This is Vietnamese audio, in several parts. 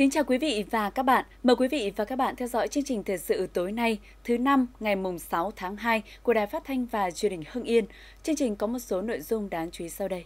Kính chào quý vị và các bạn. Mời quý vị và các bạn theo dõi chương trình thời sự tối nay, thứ năm ngày mùng 6 tháng 2 của Đài Phát thanh và Truyền hình Hưng Yên. Chương trình có một số nội dung đáng chú ý sau đây.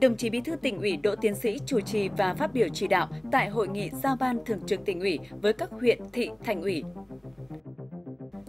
Đồng chí Bí thư tỉnh ủy Đỗ Tiến Sĩ chủ trì và phát biểu chỉ đạo tại hội nghị giao ban thường trực tỉnh ủy với các huyện, thị, thành ủy.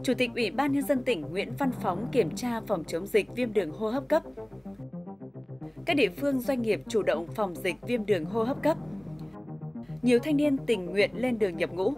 Chủ tịch Ủy ban nhân dân tỉnh Nguyễn Văn Phóng kiểm tra phòng chống dịch viêm đường hô hấp cấp. Các địa phương doanh nghiệp chủ động phòng dịch viêm đường hô hấp cấp. Nhiều thanh niên tình nguyện lên đường nhập ngũ.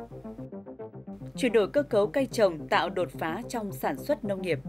Chuyển đổi cơ cấu cây trồng tạo đột phá trong sản xuất nông nghiệp.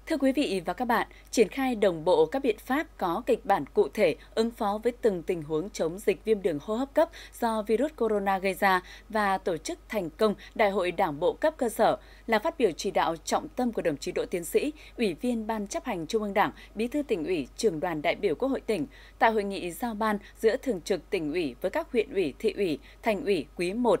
Thưa quý vị và các bạn, triển khai đồng bộ các biện pháp có kịch bản cụ thể ứng phó với từng tình huống chống dịch viêm đường hô hấp cấp do virus corona gây ra và tổ chức thành công Đại hội Đảng bộ cấp cơ sở là phát biểu chỉ đạo trọng tâm của đồng chí Đỗ Tiến Sĩ, Ủy viên Ban chấp hành Trung ương Đảng, Bí thư tỉnh ủy, trưởng đoàn đại biểu Quốc hội tỉnh tại hội nghị giao ban giữa thường trực tỉnh ủy với các huyện ủy, thị ủy, thành ủy quý 1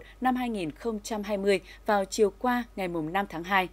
năm 2020 vào chiều qua ngày 5 tháng 2.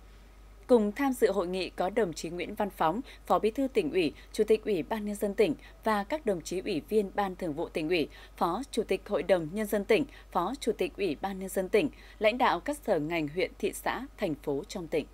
Cùng tham dự hội nghị có đồng chí Nguyễn Văn Phóng, Phó Bí thư tỉnh ủy, Chủ tịch Ủy ban nhân dân tỉnh và các đồng chí ủy viên Ban Thường vụ tỉnh ủy, Phó Chủ tịch Hội đồng nhân dân tỉnh, Phó Chủ tịch Ủy ban nhân dân tỉnh, lãnh đạo các sở ngành huyện, thị xã, thành phố trong tỉnh.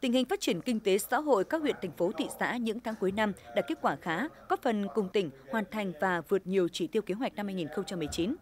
Tình hình phát triển kinh tế xã hội các huyện, thành phố, thị xã những tháng cuối năm đạt kết quả khá, góp phần cùng tỉnh hoàn thành và vượt nhiều chỉ tiêu kế hoạch năm 2019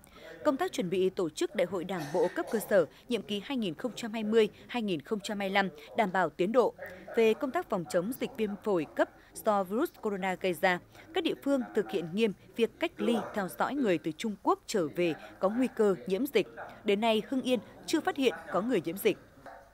công tác chuẩn bị tổ chức Đại hội Đảng bộ cấp cơ sở nhiệm kỳ 2020-2025 đảm bảo tiến độ. Về công tác phòng chống dịch viêm phổi cấp do virus corona gây ra, các địa phương thực hiện nghiêm việc cách ly theo dõi người từ Trung Quốc trở về có nguy cơ nhiễm dịch. Đến nay, Hưng Yên chưa phát hiện có người nhiễm dịch.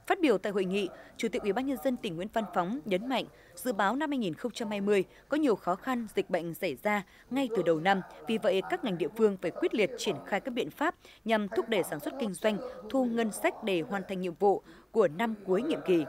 Phát biểu tại hội nghị, Chủ tịch Ủy ban nhân dân tỉnh Nguyễn Văn Phóng nhấn mạnh, dự báo năm 2020 có nhiều khó khăn dịch bệnh xảy ra ngay từ đầu năm, vì vậy các ngành địa phương phải quyết liệt triển khai các biện pháp nhằm thúc đẩy sản xuất kinh doanh, thu ngân sách để hoàn thành nhiệm vụ của năm cuối nhiệm kỳ.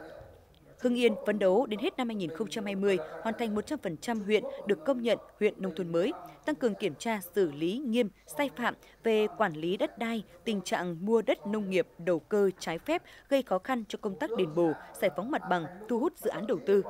Hưng Yên phấn đấu đến hết năm 2020 hoàn thành 100% huyện được công nhận huyện nông thôn mới, tăng cường kiểm tra xử lý nghiêm sai phạm về quản lý đất đai, tình trạng mua đất nông nghiệp đầu cơ trái phép gây khó khăn cho công tác đền bù, giải phóng mặt bằng, thu hút dự án đầu tư.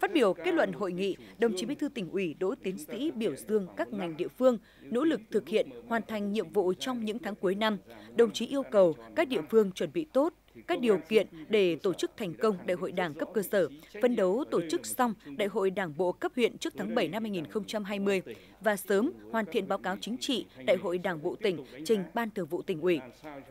Phát biểu kết luận hội nghị, đồng chí Bí thư tỉnh ủy Đỗ Tiến Sĩ biểu dương các ngành địa phương nỗ lực thực hiện hoàn thành nhiệm vụ trong những tháng cuối năm. Đồng chí yêu cầu các địa phương chuẩn bị tốt các điều kiện để tổ chức thành công Đại hội Đảng cấp cơ sở, phấn đấu tổ chức xong Đại hội Đảng bộ cấp huyện trước tháng 7 năm 2020 và sớm hoàn thiện báo cáo chính trị Đại hội Đảng bộ tỉnh trình Ban Thường vụ tỉnh ủy.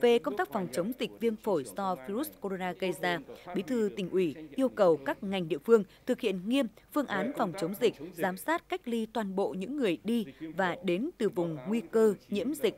Về công tác phòng chống dịch viêm phổi do virus corona gây ra, Bí thư tỉnh ủy yêu cầu các ngành địa phương thực hiện nghiêm phương án phòng chống dịch, giám sát cách ly toàn bộ những người đi và đến từ vùng nguy cơ nhiễm dịch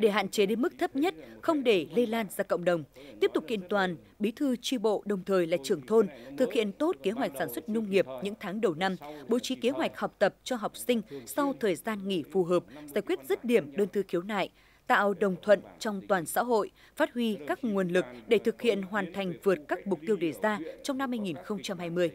để hạn chế đến mức thấp nhất, không để lây lan ra cộng đồng. Tiếp tục kiện toàn, bí thư tri bộ đồng thời là trưởng thôn, thực hiện tốt kế hoạch sản xuất nông nghiệp những tháng đầu năm, bố trí kế hoạch học tập cho học sinh sau thời gian nghỉ phù hợp, giải quyết dứt điểm đơn thư khiếu nại, tạo đồng thuận trong toàn xã hội, phát huy các nguồn lực để thực hiện hoàn thành vượt các mục tiêu đề ra trong năm 2020.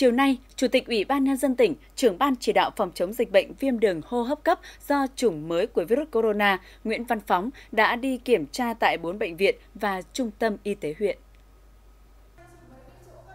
Chiều nay, Chủ tịch Ủy ban Nhân dân tỉnh, trưởng ban chỉ đạo phòng chống dịch bệnh viêm đường hô hấp cấp do chủng mới của virus corona Nguyễn Văn Phóng đã đi kiểm tra tại 4 bệnh viện và trung tâm y tế huyện.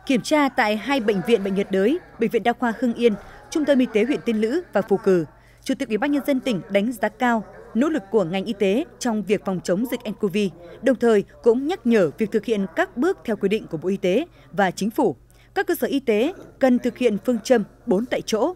Kiểm tra tại hai bệnh viện bệnh nhiệt đới, Bệnh viện Đa khoa Hưng Yên, Trung tâm Y tế huyện Tiên Lữ và Phù Cử, Chủ tịch Ủy ban nhân dân tỉnh đánh giá cao nỗ lực của ngành y tế trong việc phòng chống dịch nCoV, đồng thời cũng nhắc nhở việc thực hiện các bước theo quy định của Bộ Y tế và Chính phủ các cơ sở y tế cần thực hiện phương châm 4 tại chỗ,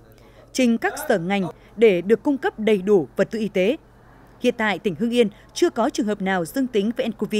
trình các sở ngành để được cung cấp đầy đủ vật tư y tế. Hiện tại, tỉnh Hưng Yên chưa có trường hợp nào dương tính với nCoV,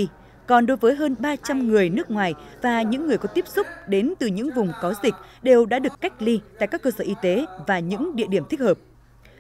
còn đối với hơn 300 người nước ngoài và những người có tiếp xúc đến từ những vùng có dịch đều đã được cách ly tại các cơ sở y tế và những địa điểm thích hợp.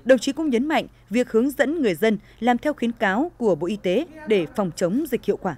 Đồng chí cũng nhấn mạnh việc hướng dẫn người dân làm theo khuyến cáo của Bộ Y tế để phòng chống dịch hiệu quả.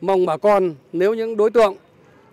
Mong bà con nếu những đối tượng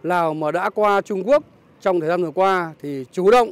Lào mà đã qua Trung Quốc trong thời gian vừa qua thì chủ động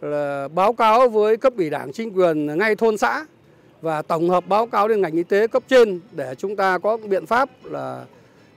là báo cáo với cấp ủy đảng chính quyền ngay thôn xã và tổng hợp báo cáo đến ngành y tế cấp trên để chúng ta có biện pháp là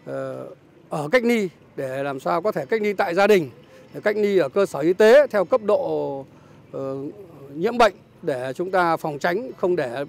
ờ, ở cách ly để làm sao có thể cách ly tại gia đình cách ly ở cơ sở y tế theo cấp độ ờ, nhiễm bệnh để chúng ta phòng tránh không để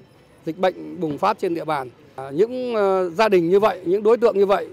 dịch bệnh bùng phát trên địa bàn. Những ờ, gia đình như vậy, những đối tượng như vậy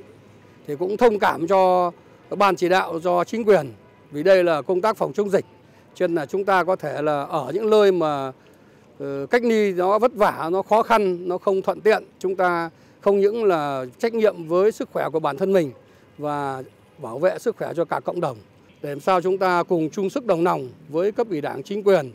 thì cũng thông cảm cho ban chỉ đạo, do chính quyền vì đây là công tác phòng chống dịch. Cho nên là chúng ta có thể là ở những nơi mà ờ, cách ly nó vất vả, nó khó khăn, nó không thuận tiện, chúng ta không những là trách nhiệm với sức khỏe của bản thân mình và bảo vệ sức khỏe cho cả cộng đồng để làm sao chúng ta cùng chung sức đồng lòng với cấp ủy đảng chính quyền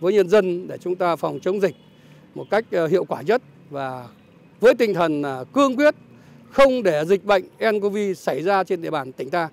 với nhân dân để chúng ta phòng chống dịch một cách ờ, hiệu quả nhất và với tinh thần ờ, cương quyết không để dịch bệnh nCoV xảy ra trên địa bàn tỉnh ta.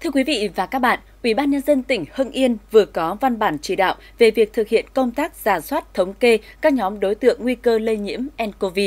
Thưa quý vị và các bạn, Ủy ban nhân dân tỉnh Hưng Yên vừa có văn bản chỉ đạo về việc thực hiện công tác giả soát thống kê các nhóm đối tượng nguy cơ lây nhiễm nCoV.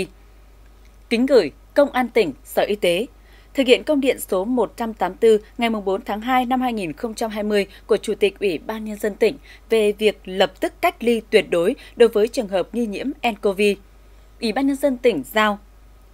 Kính gửi Công an tỉnh, Sở Y tế, thực hiện công điện số 184 ngày 4 tháng 2 năm 2020 của Chủ tịch Ủy ban Nhân dân tỉnh về việc lập tức cách ly tuyệt đối đối với trường hợp nghi nhiễm nCoV. Ủy ban Nhân dân tỉnh giao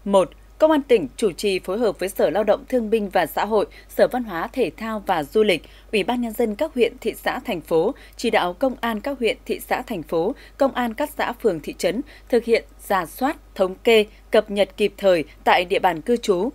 1. Công an tỉnh chủ trì phối hợp với Sở Lao động Thương binh và Xã hội, Sở Văn hóa Thể thao và Du lịch, Ủy ban Nhân dân các huyện, thị xã, thành phố, chỉ đạo công an các huyện, thị xã, thành phố, công an các xã, phường, thị trấn thực hiện giả soát, thống kê, cập nhật kịp thời tại địa bàn cư trú,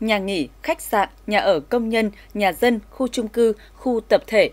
nhà nghỉ, khách sạn, nhà ở công nhân, nhà dân, khu trung cư, khu tập thể.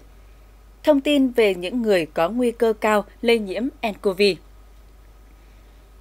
Thông tin về những người có nguy cơ cao lây nhiễm nCoV.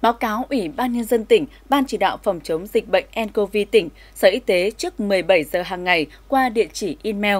Báo cáo Ủy ban Nhân dân tỉnh, Ban chỉ đạo phòng chống dịch bệnh nCoV tỉnh, Sở Y tế trước 17 giờ hàng ngày qua địa chỉ email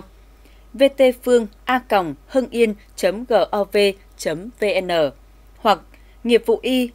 vtphương a hưng yên gov vn hoặc nghiệp vụ y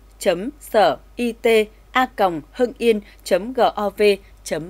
sở it a hưng yên gov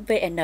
vn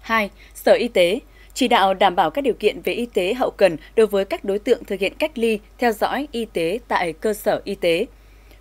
2. Sở Y tế chỉ đạo đảm bảo các điều kiện về y tế hậu cần đối với các đối tượng thực hiện cách ly, theo dõi y tế tại cơ sở y tế.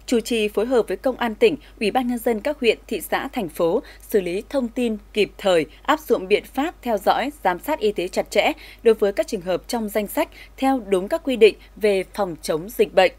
Chủ trì phối hợp với Công an tỉnh, Ủy ban Nhân dân các huyện, thị xã, thành phố xử lý thông tin kịp thời, áp dụng biện pháp theo dõi, giám sát y tế chặt chẽ đối với các trường hợp trong danh sách theo đúng các quy định về phòng chống dịch bệnh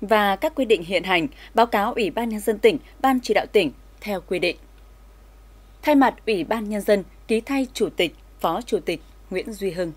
và các quy định hiện hành, báo cáo Ủy ban Nhân dân tỉnh, Ban chỉ đạo tỉnh theo quy định. Thay mặt Ủy ban Nhân dân, ký thay Chủ tịch, Phó Chủ tịch Nguyễn Duy Hưng.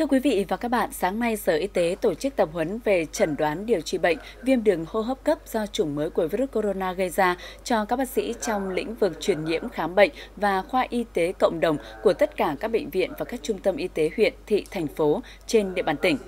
Thưa quý vị và các bạn, sáng nay Sở Y tế tổ chức tập huấn về chẩn đoán điều trị bệnh viêm đường hô hấp cấp do chủng mới của virus corona gây ra cho các bác sĩ trong lĩnh vực truyền nhiễm khám bệnh và khoa y tế cộng đồng của tất cả các bệnh viện và các trung tâm y tế huyện, thị, thành phố trên địa bàn tỉnh.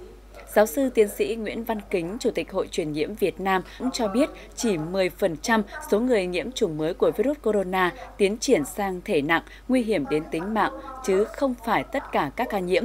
Giáo sư tiến sĩ Nguyễn Văn Kính, Chủ tịch Hội truyền nhiễm Việt Nam cũng cho biết chỉ 10% số người nhiễm chủng mới của virus corona tiến triển sang thể nặng, nguy hiểm đến tính mạng, chứ không phải tất cả các ca nhiễm.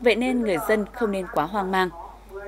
Vậy nên người dân không nên quá hoang mang.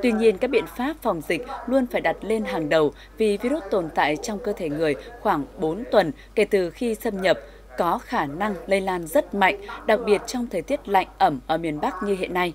Tuy nhiên, các biện pháp phòng dịch luôn phải đặt lên hàng đầu vì virus tồn tại trong cơ thể người khoảng 4 tuần kể từ khi xâm nhập, có khả năng lây lan rất mạnh, đặc biệt trong thời tiết lạnh ẩm ở miền Bắc như hiện nay.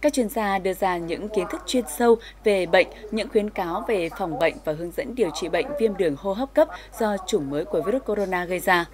Các chuyên gia đưa ra những kiến thức chuyên sâu về bệnh, những khuyến cáo về phòng bệnh và hướng dẫn điều trị bệnh viêm đường hô hấp cấp do chủng mới của virus corona gây ra.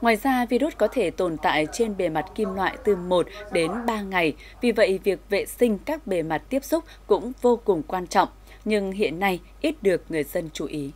Ngoài ra, virus có thể tồn tại trên bề mặt kim loại từ 1 đến 3 ngày, vì vậy việc vệ sinh các bề mặt tiếp xúc cũng vô cùng quan trọng, nhưng hiện nay ít được người dân chú ý.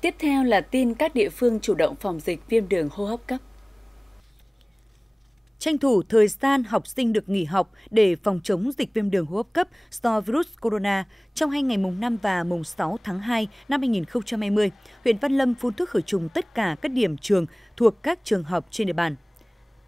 Tiếp theo là tin các địa phương chủ động phòng dịch viêm đường hô hấp cấp tranh thủ thời gian học sinh được nghỉ học để phòng chống dịch viêm đường hô hấp cấp do virus corona trong hai ngày mùng 5 và mùng 6 tháng 2 năm 2020, huyện Văn Lâm phun thuốc khử trùng tất cả các điểm trường thuộc các trường học trên địa bàn.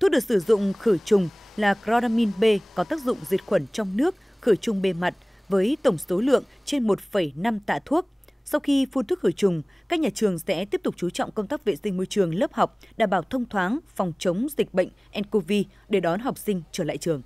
Thuốc được sử dụng khử trùng là Chloramin B có tác dụng diệt khuẩn trong nước, khử trùng bề mặt với tổng số lượng trên 1,5 tạ thuốc – sau khi phun thuốc khử trùng, các nhà trường sẽ tiếp tục chú trọng công tác vệ sinh môi trường lớp học, đảm bảo thông thoáng, phòng chống dịch bệnh nCoV để đón học sinh trở lại trường.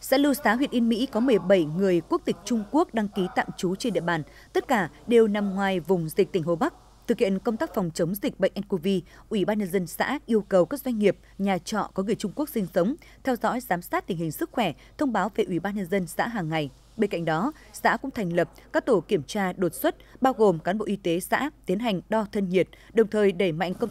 Xã Lưu Xá, huyện Yên Mỹ có 17 người quốc tịch Trung Quốc đăng ký tạm trú trên địa bàn, tất cả đều nằm ngoài vùng dịch tỉnh Hồ Bắc. Thực hiện công tác phòng chống dịch bệnh nCoV, Ủy ban nhân dân xã yêu cầu các doanh nghiệp, nhà trọ có người Trung Quốc sinh sống theo dõi giám sát tình hình sức khỏe, thông báo về Ủy ban nhân dân xã hàng ngày. Bên cạnh đó, xã cũng thành lập các tổ kiểm tra đột xuất bao gồm cán bộ y tế xã tiến hành đo thân nhiệt, đồng thời đẩy mạnh công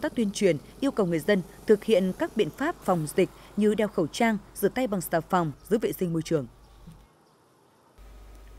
tác tuyên truyền, yêu cầu người dân thực hiện các biện pháp phòng dịch như đeo khẩu trang, rửa tay bằng xà phòng, giữ vệ sinh môi trường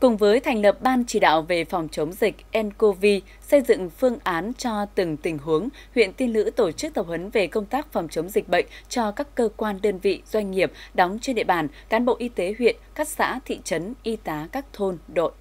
cùng với thành lập Ban chỉ đạo về phòng chống dịch nCoV, xây dựng phương án cho từng tình huống, huyện Tiên Lữ tổ chức tập huấn về công tác phòng chống dịch bệnh cho các cơ quan đơn vị, doanh nghiệp đóng trên địa bàn, cán bộ y tế huyện, các xã, thị trấn, y tá các thôn, đội.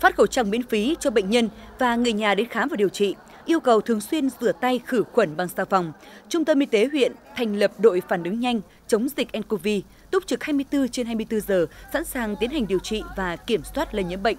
Phát khẩu trang miễn phí cho bệnh nhân và người nhà đến khám và điều trị, yêu cầu thường xuyên rửa tay khử khuẩn bằng xà phòng. Trung tâm y tế huyện thành lập đội phản ứng nhanh chống dịch nCoV, túc trực 24 trên 24 giờ, sẵn sàng tiến hành điều trị và kiểm soát lây nhiễm bệnh.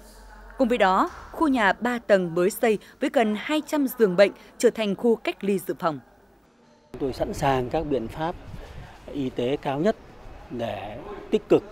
Cùng với đó, khu nhà 3 tầng mới xây với gần 200 giường bệnh trở thành khu cách ly dự phòng. Chúng tôi sẵn sàng các biện pháp y tế cao nhất để tích cực,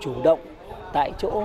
chủ động tại chỗ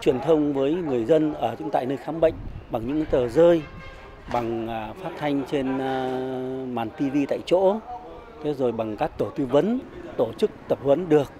truyền thông với người dân ở những tại nơi khám bệnh bằng những tờ rơi, bằng à, phát thanh trên à, màn TV tại chỗ, thế rồi bằng các tổ tư vấn, tổ chức tập huấn được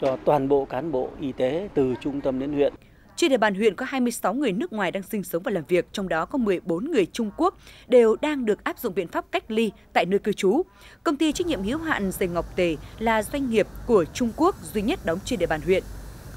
cho toàn bộ cán bộ y tế từ trung tâm đến huyện. Trên địa bàn huyện có 26 người nước ngoài đang sinh sống và làm việc, trong đó có 14 người Trung Quốc đều đang được áp dụng biện pháp cách ly tại nơi cư trú. Công ty trách nhiệm hữu hạn Dày Ngọc Tề là doanh nghiệp của Trung Quốc duy nhất đóng trên địa bàn huyện.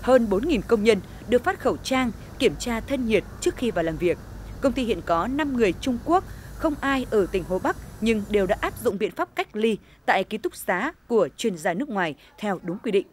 Hơn 4.000 công nhân được phát khẩu trang, kiểm tra thân nhiệt trước khi vào làm việc. Công ty hiện có 5 người Trung Quốc, không ai ở tỉnh Hồ Bắc nhưng đều đã áp dụng biện pháp cách ly tại ký túc xá của chuyên gia nước ngoài theo đúng quy định.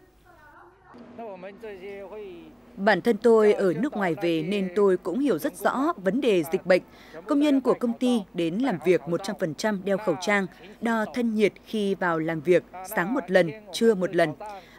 Bản thân tôi ở nước ngoài về nên tôi cũng hiểu rất rõ vấn đề dịch bệnh. Công nhân của công ty đến làm việc 100% đeo khẩu trang, đo thân nhiệt khi vào làm việc, sáng một lần, trưa một lần.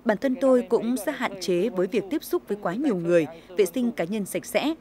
Bản thân tôi cũng sẽ hạn chế với việc tiếp xúc với quá nhiều người, vệ sinh cá nhân sạch sẽ.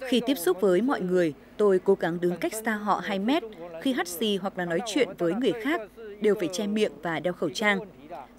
Khi tiếp xúc với mọi người, tôi cố gắng đứng cách xa họ 2 mét. Khi hắt xì hoặc là nói chuyện với người khác, đều phải che miệng và đeo khẩu trang.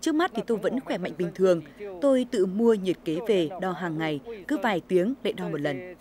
Trước mắt thì tôi vẫn khỏe mạnh bình thường. Tôi tự mua nhiệt kế về đo hàng ngày, cứ vài tiếng lại đo một lần.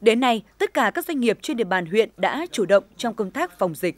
Đến nay, tất cả các doanh nghiệp trên địa bàn huyện đã chủ động trong công tác phòng dịch.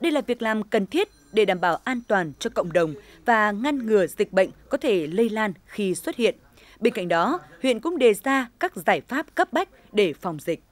Đây là việc làm cần thiết để đảm bảo an toàn cho cộng đồng và ngăn ngừa dịch bệnh có thể lây lan khi xuất hiện. Bên cạnh đó, huyện cũng đề ra các giải pháp cấp bách để phòng dịch.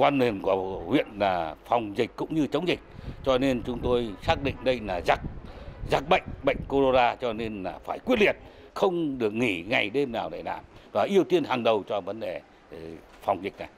Quan niệm của huyện là phòng dịch cũng như chống dịch, cho nên chúng tôi xác định đây là giặc, giặc bệnh, bệnh corona cho nên là phải quyết liệt, không được nghỉ ngày đêm nào để làm và ưu tiên hàng đầu cho vấn đề ừ, phòng dịch này.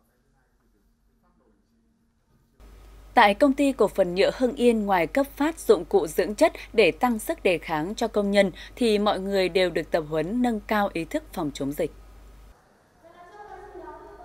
Tại công ty cổ phần nhựa Hưng Yên ngoài cấp phát dụng cụ dưỡng chất để tăng sức đề kháng cho công nhân thì mọi người đều được tập huấn nâng cao ý thức phòng chống dịch.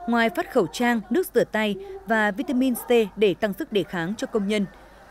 Ngoài phát khẩu trang, nước rửa tay và vitamin C để tăng sức đề kháng cho công nhân,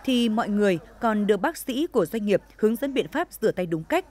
thì mọi người còn được bác sĩ của doanh nghiệp hướng dẫn biện pháp rửa tay đúng cách,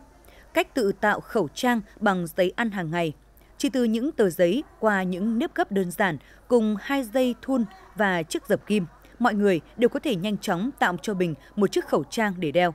cách tự tạo khẩu trang bằng giấy ăn hàng ngày, chỉ từ những tờ giấy qua những nếp gấp đơn giản cùng hai dây thun và chiếc dập kim mọi người đều có thể nhanh chóng tạo cho mình một chiếc khẩu trang để đeo.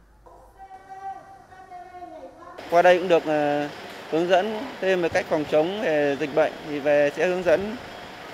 Qua đây cũng được ờ, hướng dẫn thêm về cách phòng chống về dịch bệnh thì về sẽ hướng dẫn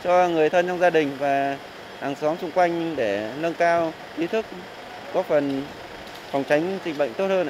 cho người thân trong gia đình và hàng xóm xung quanh để nâng cao ý thức góp phần phòng tránh dịch bệnh tốt hơn.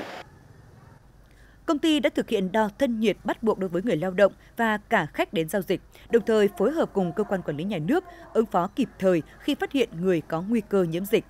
Công ty đã thực hiện đo thân nhiệt bắt buộc đối với người lao động và cả khách đến giao dịch, đồng thời phối hợp cùng cơ quan quản lý nhà nước ứng phó kịp thời khi phát hiện người có nguy cơ nhiễm dịch.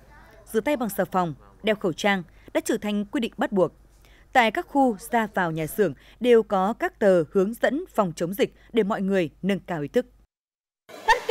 Rửa tay bằng xà phòng, đeo khẩu trang đã trở thành quy định bắt buộc. Tại các khu ra vào nhà xưởng đều có các tờ hướng dẫn phòng chống dịch để mọi người nâng cao ý thức.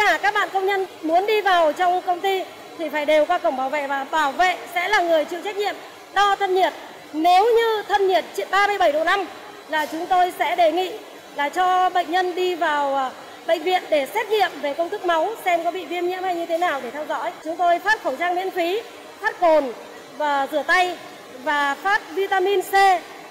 Cả các bạn công nhân muốn đi vào trong công ty thì phải đều qua cổng bảo vệ và bảo vệ sẽ là người chịu trách nhiệm đo thân nhiệt nếu như thân nhiệt 37 độ 5 là chúng tôi sẽ đề nghị là cho bệnh nhân đi vào à, bệnh viện để xét nghiệm về công thức máu xem có bị viêm nhiễm hay như thế nào để theo dõi. Chúng tôi phát khẩu trang miễn phí, phát cồn và rửa tay và phát vitamin C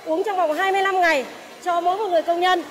uống trong vòng 25 ngày cho mỗi một người công nhân.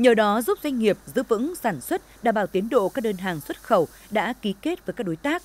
Nhờ đó giúp doanh nghiệp giữ vững sản xuất, đảm bảo tiến độ các đơn hàng xuất khẩu đã ký kết với các đối tác.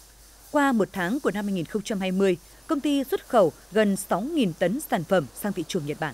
Qua một tháng của năm 2020, công ty xuất khẩu gần 6.000 tấn sản phẩm sang thị trường Nhật Bản.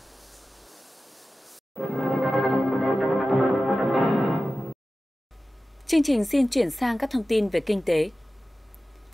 Chương trình xin chuyển sang các thông tin về kinh tế.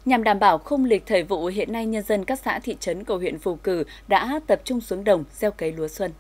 Nhằm đảm bảo khung lịch thời vụ hiện nay nhân dân các xã thị trấn của huyện Phù Cử đã tập trung xuống đồng gieo cấy lúa xuân.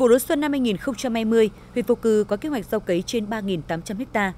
Vụ lúa xuân năm 2020, huyện Phù Cừ có kế hoạch gieo cấy trên 3.800 ha.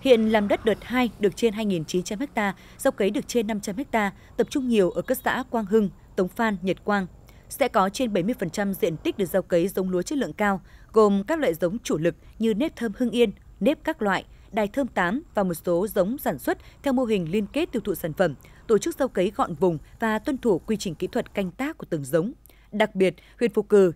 Hiện làm đất đợt 2 được trên 2.900 ha, gieo cấy được trên 500 ha, tập trung nhiều ở các xã Quang Hưng, Tống Phan, Nhật Quang. sẽ có trên 70% diện tích được gieo cấy giống lúa chất lượng cao, gồm các loại giống chủ lực như nếp thơm Hưng Yên, nếp các loại, đài thơm 8 và một số giống sản xuất theo mô hình liên kết tiêu thụ sản phẩm, tổ chức gieo cấy gọn vùng và tuân thủ quy trình kỹ thuật canh tác của từng giống. Đặc biệt, huyện Phù Cử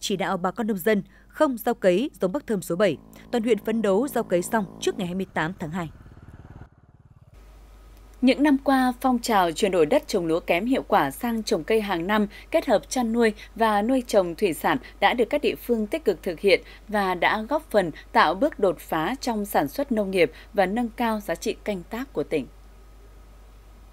chỉ đạo bà con nông dân không gieo cấy giống Bắc Thơm số 7. Toàn huyện phấn đấu gieo cấy xong trước ngày 28 tháng 2. Những năm qua, phong trào chuyển đổi đất trồng lúa kém hiệu quả sang trồng cây hàng năm, kết hợp chăn nuôi và nuôi trồng thủy sản đã được các địa phương tích cực thực hiện và đã góp phần tạo bước đột phá trong sản xuất nông nghiệp và nâng cao giá trị canh tác của tỉnh.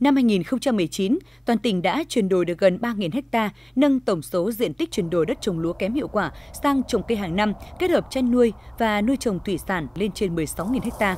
Năm 2019, toàn tỉnh đã chuyển đổi được gần 3.000 ha, nâng tổng số diện tích chuyển đổi đất trồng lúa kém hiệu quả sang trồng cây hàng năm, kết hợp chăn nuôi và nuôi trồng thủy sản lên trên 16.000 ha.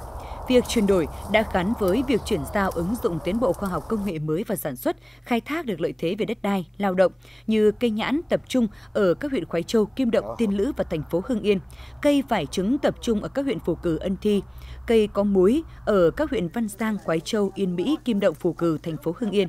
Việc chuyển đổi đã gắn với việc chuyển giao ứng dụng tiến bộ khoa học công nghệ mới và sản xuất, khai thác được lợi thế về đất đai, lao động như cây nhãn tập trung ở các huyện Khoái Châu, Kim Động, Tiên Lữ và thành phố Hưng Yên, cây vải trứng tập trung ở các huyện Phù Cử, Ân Thi, cây có muối ở các huyện Văn Giang, Khoái Châu, Yên Mỹ, Kim Động, Phù Cử, thành phố Hưng Yên.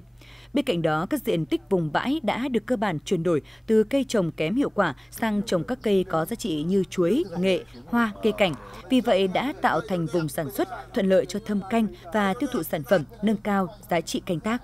Bên cạnh đó, các diện tích vùng bãi đã được cơ bản chuyển đổi từ cây trồng kém hiệu quả sang trồng các cây có giá trị như chuối, nghệ, hoa, cây cảnh. Vì vậy đã tạo thành vùng sản xuất thuận lợi cho thâm canh và tiêu thụ sản phẩm, nâng cao giá trị canh tác.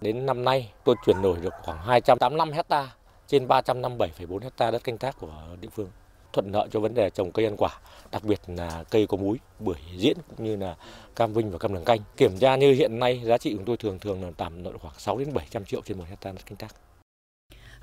Đến năm nay, tôi chuyển đổi được khoảng 285 hecta trên 357,4 hecta đất canh tác của địa phương thuận lợi cho vấn đề trồng cây ăn quả, đặc biệt là cây có múi, bưởi diễn cũng như là cam vinh và cam đường canh. Kiểm tra như hiện nay giá trị của tôi thường thường là tầm khoảng 6 đến 700 triệu trên một hecta đất canh tác.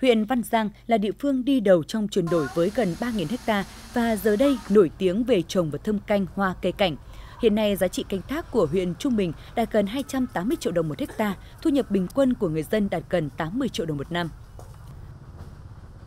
Huyện Văn Giang là địa phương đi đầu trong chuyển đổi với gần 3.000 hecta và giờ đây nổi tiếng về trồng và thâm canh hoa cây cảnh. Hiện nay, giá trị canh tác của huyện Trung Bình đạt gần 280 triệu đồng một hecta, thu nhập bình quân của người dân đạt gần 80 triệu đồng một năm.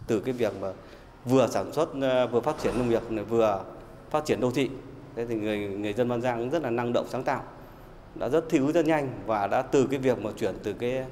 Từ cái việc mà vừa sản xuất ờ, vừa phát triển nông nghiệp vừa phát triển đô thị thế thì người người dân Văn Giang cũng rất là năng động sáng tạo đã rất thích ứng rất nhanh và đã từ cái việc mà chuyển từ cái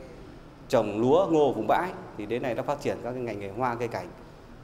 trồng lúa ngô vùng bãi thì đến này đã phát triển các cái ngành nghề hoa cây cảnh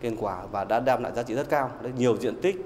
cây quả và đã đem lại giá trị rất cao đấy nhiều diện tích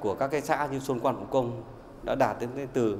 của các cái xã như Xuân Quan Phủ Công đã đạt đến từ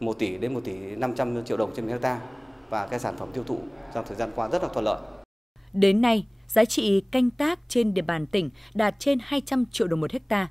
1 tỷ đến 1 tỷ 500 triệu đồng trên một hecta và cái sản phẩm tiêu thụ trong thời gian qua rất là thuận lợi. Đến nay, giá trị canh tác trên địa bàn tỉnh đạt trên 200 triệu đồng một hecta.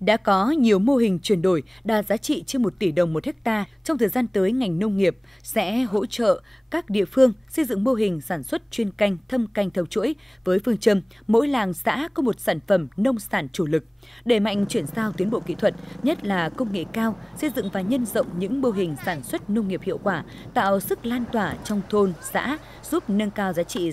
Đã có nhiều mô hình chuyển đổi đạt giá trị trên 1 tỷ đồng một hecta. Trong thời gian tới, ngành nông nghiệp sẽ hỗ trợ các địa phương xây dựng mô hình sản xuất chuyên canh, thâm canh theo chuỗi với phương châm mỗi làng xã có một sản phẩm nông sản chủ lực đẩy mạnh chuyển giao tiến bộ kỹ thuật, nhất là công nghệ cao, xây dựng và nhân rộng những mô hình sản xuất nông nghiệp hiệu quả, tạo sức lan tỏa trong thôn, xã, giúp nâng cao giá trị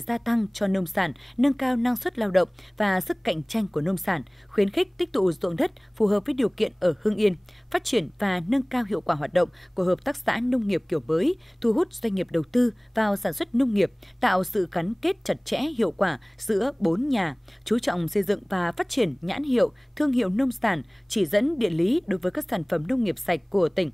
gia tăng cho nông sản, nâng cao năng suất lao động và sức cạnh tranh của nông sản, khuyến khích tích tụ ruộng đất phù hợp với điều kiện ở Hưng Yên, phát triển và nâng cao hiệu quả hoạt động của hợp tác xã nông nghiệp kiểu mới, thu hút doanh nghiệp đầu tư vào sản xuất nông nghiệp, tạo sự gắn kết chặt chẽ hiệu quả giữa bốn nhà, chú trọng xây dựng và phát triển nhãn hiệu, thương hiệu nông sản, chỉ dẫn địa lý đối với các sản phẩm nông nghiệp sạch của tỉnh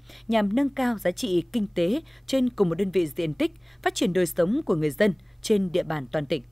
nhằm nâng cao giá trị kinh tế trên cùng một đơn vị diện tích, phát triển đời sống của người dân trên địa bàn toàn tỉnh.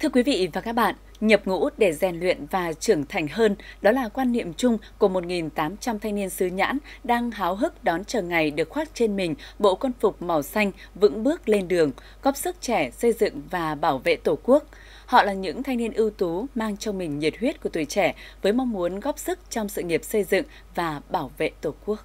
Thưa quý vị và các bạn, nhập ngũ để rèn luyện và trưởng thành hơn, đó là quan niệm chung của 1.800 thanh niên xứ Nhãn đang háo hức đón chờ ngày được khoác trên mình bộ quân phục màu xanh vững bước lên đường, góp sức trẻ xây dựng và bảo vệ Tổ quốc. Họ là những thanh niên ưu tú mang trong mình nhiệt huyết của tuổi trẻ với mong muốn góp sức trong sự nghiệp xây dựng và bảo vệ Tổ quốc.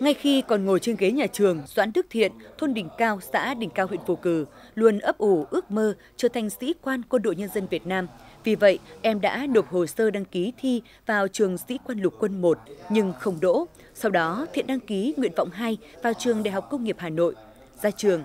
Ngay khi còn ngồi trên ghế nhà trường, Doãn Đức Thiện, thôn Đỉnh Cao, xã Đỉnh Cao, huyện Phù Cử, luôn ấp ủ ước mơ trở thành sĩ quan quân đội nhân dân Việt Nam. Vì vậy, em đã nộp hồ sơ đăng ký thi vào trường sĩ quan lục quân 1 nhưng không đỗ. Sau đó, Thiện đăng ký nguyện vọng 2 vào trường Đại học Công nghiệp Hà Nội. Ra trường,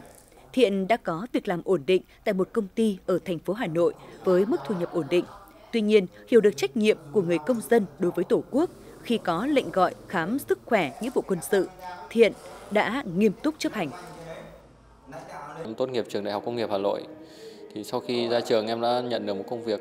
Thiện đã có việc làm ổn định tại một công ty ở thành phố Hà Nội với mức thu nhập ổn định. Tuy nhiên, hiểu được trách nhiệm của người công dân đối với Tổ quốc khi có lệnh gọi khám sức khỏe nghĩa vụ quân sự, Thiện đã nghiêm túc chấp hành. Em tốt nghiệp trường Đại học Công nghiệp Hà Nội. Thì sau khi ra trường em đã nhận được một công việc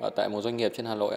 ở tại một doanh nghiệp trên Hà Nội.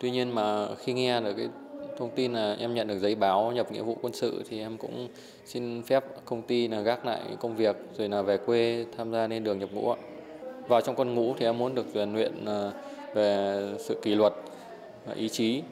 Tuy nhiên mà khi nghe được cái thông tin là em nhận được giấy báo nhập nghĩa vụ quân sự thì em cũng xin phép công ty là gác lại công việc rồi là về quê tham gia lên đường nhập ngũ vào trong quân ngũ thì em muốn được rèn luyện ờ, về sự kỷ luật và ý chí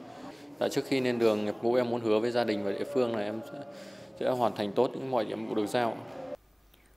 Tại trước khi lên đường nhập ngũ em muốn hứa với gia đình và địa phương là em sẽ, sẽ hoàn thành tốt những mọi nhiệm vụ được giao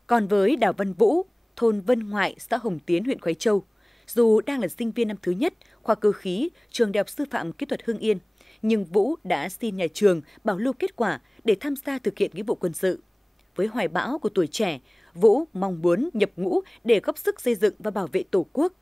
còn với Đào Văn Vũ thôn Vân Ngoại, xã Hồng Tiến, huyện Khói Châu. Dù đang là sinh viên năm thứ nhất, khoa cơ khí, trường Đại học Sư phạm Kỹ thuật Hưng Yên, nhưng Vũ đã xin nhà trường bảo lưu kết quả để tham gia thực hiện nghĩa vụ quân sự. Với hoài bão của tuổi trẻ, Vũ mong muốn nhập ngũ để góp sức xây dựng và bảo vệ Tổ quốc.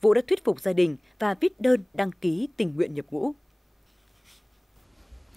Vũ đã thuyết phục gia đình và viết đơn đăng ký tình nguyện nhập ngũ.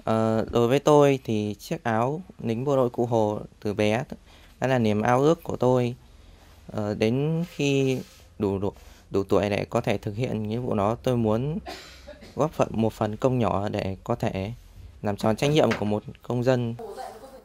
À, đối với tôi thì chiếc áo lính bộ đội Cụ Hồ từ bé đã là niềm ao ước của tôi. À, đến khi đủ, đủ đủ tuổi để có thể thực hiện nghĩa vụ đó, tôi muốn góp phần một phần công nhỏ để có thể làm tròn trách nhiệm của một công dân.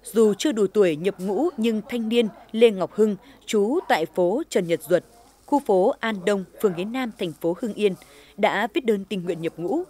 Dù chưa đủ tuổi nhập ngũ nhưng thanh niên Lê Ngọc Hưng, trú tại phố Trần Nhật Duật, khu phố An Đông, phường Yến Nam, thành phố Hưng Yên, đã viết đơn tình nguyện nhập ngũ.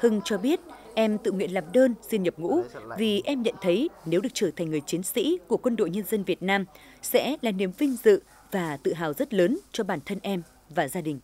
Hưng cho biết em tự nguyện làm đơn xin nhập ngũ vì em nhận thấy nếu được trở thành người chiến sĩ của Quân đội Nhân dân Việt Nam sẽ là niềm vinh dự và tự hào rất lớn cho bản thân em và gia đình.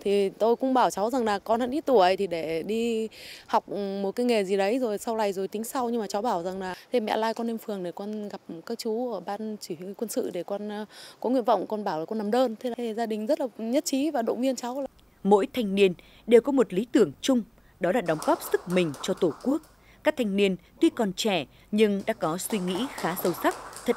Thì tôi cũng bảo cháu rằng là con vẫn ít tuổi thì để đi học một cái nghề gì đấy rồi sau này rồi tính sau nhưng mà cháu bảo rằng là thì mẹ lai con lên phường để con gặp các chú ở ban chỉ huy quân sự để con ờ, có nguyện vọng con bảo là con nằm đơn thế là gia đình rất là nhất trí và động viên cháu. Mỗi thanh niên đều có một lý tưởng chung đó là đóng góp sức mình cho Tổ quốc. Các thanh niên tuy còn trẻ nhưng đã có suy nghĩ khá sâu sắc, thật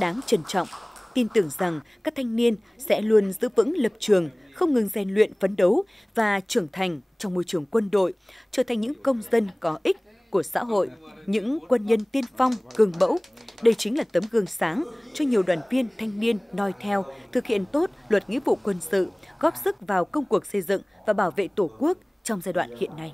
đáng trân trọng. Tin tưởng rằng các thanh niên sẽ luôn giữ vững lập trường, không ngừng rèn luyện phấn đấu và trưởng thành trong môi trường quân đội, trở thành những công dân có ích của xã hội, những quân nhân tiên phong, gương mẫu. Đây chính là tấm gương sáng cho nhiều đoàn viên thanh niên noi theo, thực hiện tốt luật nghĩa vụ quân sự, góp sức vào công cuộc xây dựng và bảo vệ Tổ quốc trong giai đoạn hiện nay.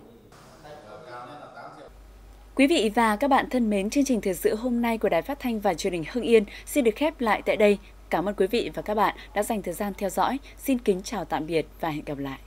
Quý vị và các bạn thân mến, chương trình thời sự hôm nay của Đài Phát thanh và Truyền hình Hưng Yên xin được khép lại tại đây. Cảm ơn quý vị và các bạn đã dành thời gian theo dõi. Xin kính chào tạm biệt và hẹn gặp lại.